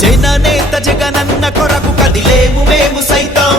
జననేత జగనన్న కొరకు కదిలేము మేము సైతం.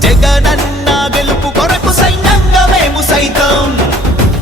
జగనన్న గెలుపు కొరకు సైన్యంగా మేము సైతం.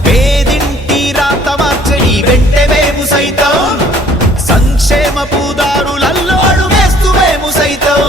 పేదింటి రాత మార్చడి వెంటే మేము సైతం. సంక్షేమ పూదారులల్లో అడుగేస్తూ మేము సైతం.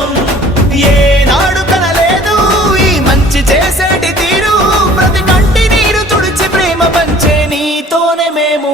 ఏనాడు కనలేదు ఈ మంచి చేసేటి తీరు. ప్రతి కంటి నీరు తుడిచి ప్రేమ పంచే నీతోనే మేము.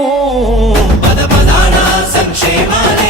పద పదాన సంక్షేమాలే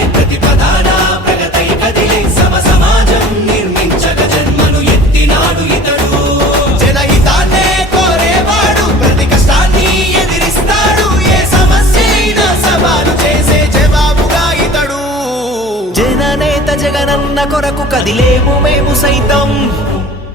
జగనన్న కొరకు కదిలేము మేము సైతం.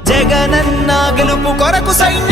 జగనన్న గెలుపు కొరకు సైన్యం.